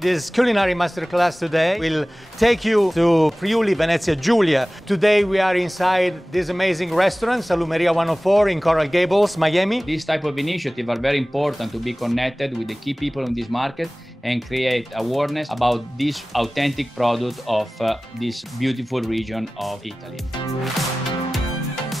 This culinary masterclass today will take you to Friuli Venezia Giulia. Today we are inside this amazing restaurant, Salumeria 104 in Coral Gables, Miami. These type of initiatives are very important to be connected with the key people in this market and create awareness about this authentic product of uh, this beautiful region of Italy.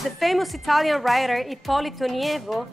The famous Italian writer Ippolito Nievo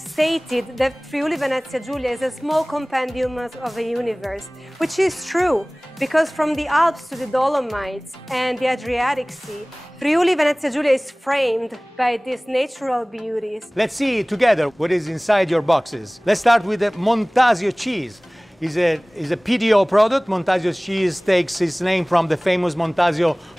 stated that Friuli Venezia Giulia is a small compendium of a universe, which is true, because from the Alps to the Dolomites and the Adriatic Sea, Friuli Venezia Giulia is framed by these natural beauties. Let's see together what is inside your boxes. Let's start with the Montasio cheese. Is a, is a PDO product. Montasio cheese takes its name from the famous Montasio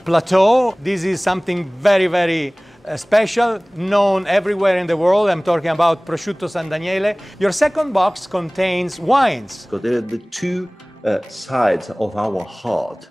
Plateau. This is something very, very uh, special, known everywhere in the world. I'm talking about prosciutto San Daniele. Your second box contains wines. So they're the two uh, sides of our heart,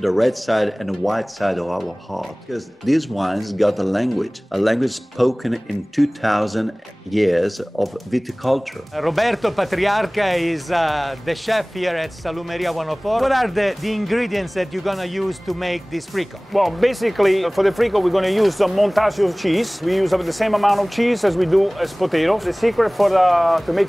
the red side and the white side of our heart. Because these wines got a language, a language spoken in 2000 years of viticulture. Uh, Roberto Patriarca is uh, the chef here at Salumeria 104. What are the, the ingredients that you're gonna use to make this frico? Well, basically, for the frico, we're going to use some Montasio cheese. We use the same amount of cheese as we do as potatoes. The secret for the, to make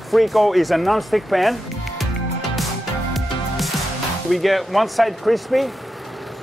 frico is a non-stick pan. We get one side crispy,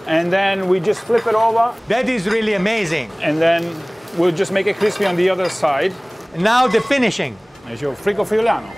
and then we just flip it over, That is really amazing. and then we'll just make it crispy on the other side. Now the finishing. As your frico friulano.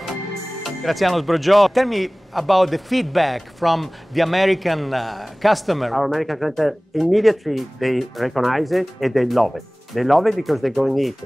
Graziano Sbrogio, tell me about the feedback from the American uh, customer. Our American clientele immediately they recognize it and they love it. They love it because they're going to eat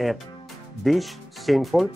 a dish simple,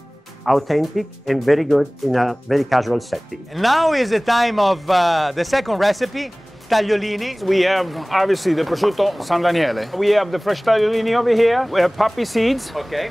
authentic, and very good in a very casual setting. And now is the time of uh, the second recipe, tagliolini. We have obviously the prosciutto San Daniele. We have the fresh tagliolini over here. We have poppy seeds. Okay.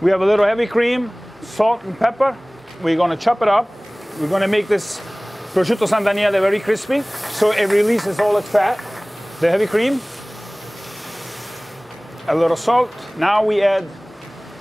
We have a little heavy cream, salt and pepper. We're gonna chop it up. We're gonna make this prosciutto San Daniele very crispy, so it releases all its fat. The heavy cream, a little salt. Now we add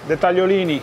the tagliolini.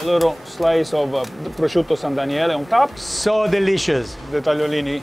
A little slice of uh, prosciutto San Daniele on top. So delicious. The tagliolini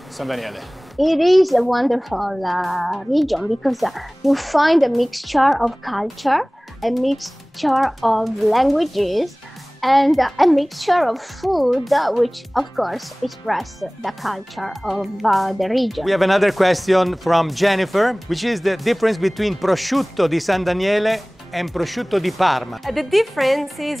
San Daniele. It is a wonderful uh, region because uh, you find a mixture of culture, a mixture of languages, and uh, a mixture of food, uh, which of course express the culture of uh, the region. We have another question from Jennifer, which is the difference between prosciutto di San Daniele and prosciutto di Parma. The difference is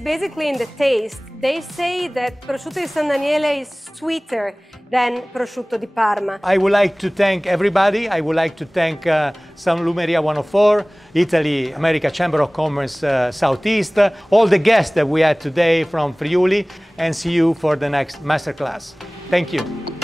basically in the taste. They say that prosciutto di San Daniele is sweeter than prosciutto di Parma. I would like to thank everybody. I would like to thank uh, Salumeria 104, Italy America Chamber of Commerce uh, Southeast, all the guests that we had today from Friuli, and see you for the next masterclass. Thank you.